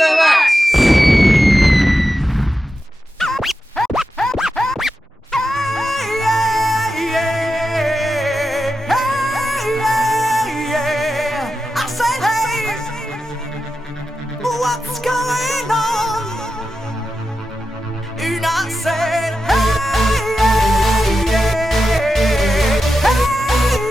the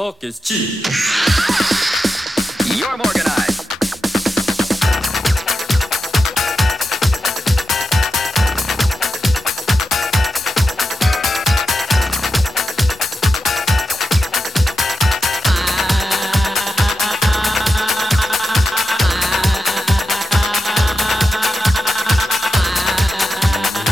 Talk is cheap. You're Morganized.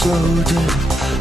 slow down.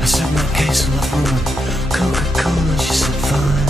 I said my case will rum Coca-Cola, she said fine.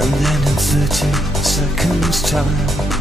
And then in 30 seconds time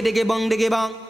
diggy diggy bong diggy bong.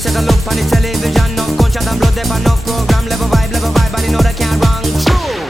set a look on the television, no gunshot and blood, they but no program, level vibe, level vibe, and you know they can't wrong. True.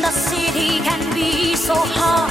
the city can be so hard.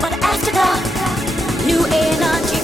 But after dark, new energy.